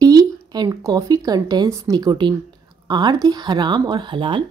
Tea and coffee contents nicotine. Are they हराम और हलाल?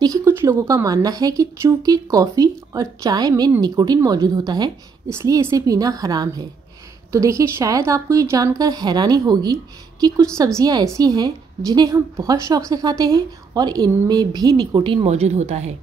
देखिए, कुछ लोगों का मानना है कि चूँकि कॉफ़ी और चाय में निकोटिन मौजूद होता है, इसलिए इसे पीना हराम है। तो देखिए, शायद आपको ये जानकर हैरानी होगी कि कुछ सब्ज़ियाँ ऐसी हैं जिन्हें हम बहुत शौक से खाते हैं और इनमें भी निकोटिन मौजूद होता है।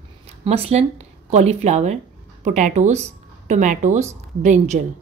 मसलन, कॉलीफ्लावर पोटैटोज़ टोमेटोज़ ब्रिंजल,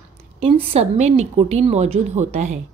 इन सब में निकोटीन मौजूद होता है।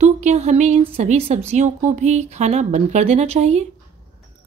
तो क्या हमें इन सभी सब्जियों को भी खाना बंद कर देना चाहिए?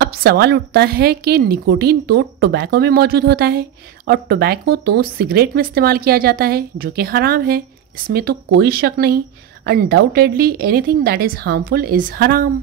अब सवाल उठता है कि निकोटीन तो टोबैको में मौजूद होता है और टोबैको तो सिगरेट में इस्तेमाल किया जाता है, जो कि हराम है। इसमें तो कोई शक नहीं। Undoubtedly anything that is harmful is हराम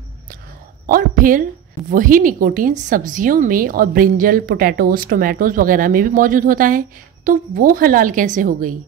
और फिर वही निकोटीन सब्जियों में और ब्रिंजल पोटैटोज़ टोमेटोज़ वगैरह में भी मौजूद होता है। तो वो हलाल कैसे हो गई?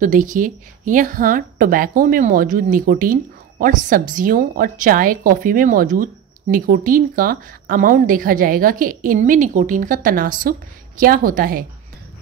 तो देखिए, यहाँ टोबैको में मौजूद निकोटीन और सब्जियों और चाय, कॉफ़ी में मौजूद निकोटीन का अमाउंट देखा जाएगा कि इनमें निकोटीन का तनासब क्या होता है,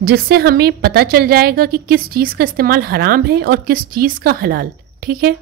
जिससे हमें पता चल जाएगा कि किस चीज़ का इस्तेमाल हराम है और किस चीज़ का हलाल, ठीक है?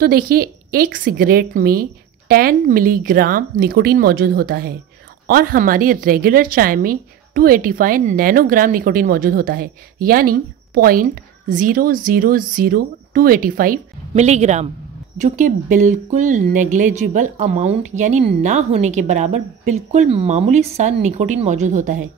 तो देखिए, एक सिगरेट में 10 मिलीग्राम निकोटीन मौजूद होता है और हमारी रेगुलर चाय में 285 नैनोग्राम निकोटीन मौजूद होता है, यानी point zero zero zero two eighty five milligram. जो कि बिल्कुल नेग्लेजिबल अमाउंट यानी ना होने के बराबर बिल्कुल मामूली सा निकोटीन मौजूद होता है।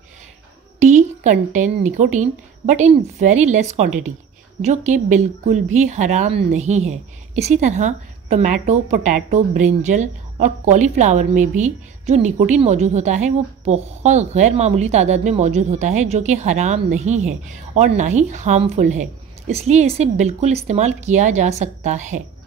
Tea contain nicotine but in very less quantity जो कि बिल्कुल भी हराम नहीं है। इसी तरह टोमेटो पोटैटो ब्रिंजल और कॉलीफ्लावर में भी जो निकोटीन मौजूद होता है, वो बहुत गैर मामूली तादाद में मौजूद होता है, जो कि हराम नहीं है और ना ही हार्मफुल है। इसलिए इसे बिल्कुल इस्तेमाल किया जा सकता है।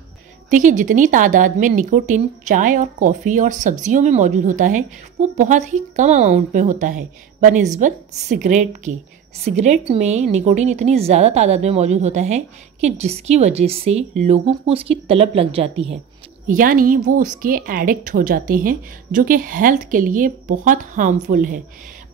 देखिए, जितनी तादाद में निकोटिन, चाय और कॉफ़ी और सब्जियों में मौजूद होता है, वो बहुत ही कम अमाउंट में होता है, बनस्बत सिगरेट के। सिगरेट में निकोटिन इतनी ज़्यादा तादाद में मौजूद होता है कि जिसकी वजह से लोगों को उसकी तलब लग जाती है। यानी वो उसके एडिक्ट हो जाते हैं, जो कि हेल्थ के लिए बहुत हार्मफुल है।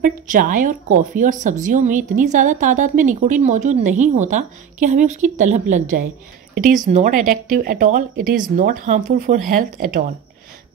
बट चाय और कॉफ़ी और सब्जियों में इतनी ज़्यादा तादाद में निकोटिन मौजूद नहीं होता कि हमें उसकी तलब लग जाए। It is not addictive at all it is not harmful for health at all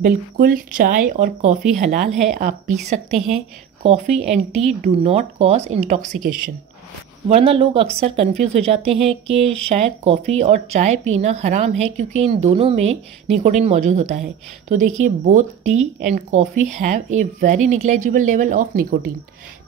बिल्कुल चाय और कॉफ़ी हलाल है, आप पी सकते हैं। Coffee and tea do not cause intoxication वरना लोग अक्सर कंफ्यूज हो जाते हैं कि शायद कॉफ़ी और चाय पीना हराम है क्योंकि इन दोनों में निकोटिन मौजूद होता है। तो देखिए both tea and coffee have a very negligible level of nicotine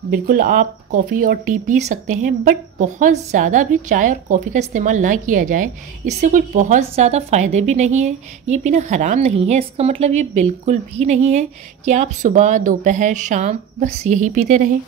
बिल्कुल आप कॉफ़ी और टी पी सकते हैं बट बहुत ज़्यादा भी चाय और कॉफ़ी का इस्तेमाल ना किया जाए, इससे कुछ बहुत ज़्यादा फ़ायदे भी नहीं है। ये पीना हराम नहीं है, इसका मतलब ये बिल्कुल भी नहीं है कि आप सुबह, दोपहर, शाम बस यही पीते रहें।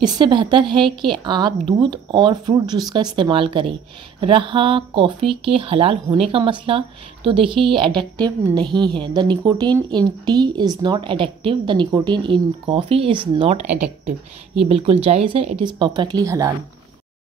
इससे बेहतर है कि आप दूध और फ्रूट जूस का इस्तेमाल करें। रहा कॉफ़ी के हलाल होने का मसला? तो देखिए, ये एडिक्टिव नहीं है। The nicotine in tea is not addictive the nicotine in coffee is not addictive ये बिल्कुल जायज़ है। इट इज़ परफेक्टली हलाल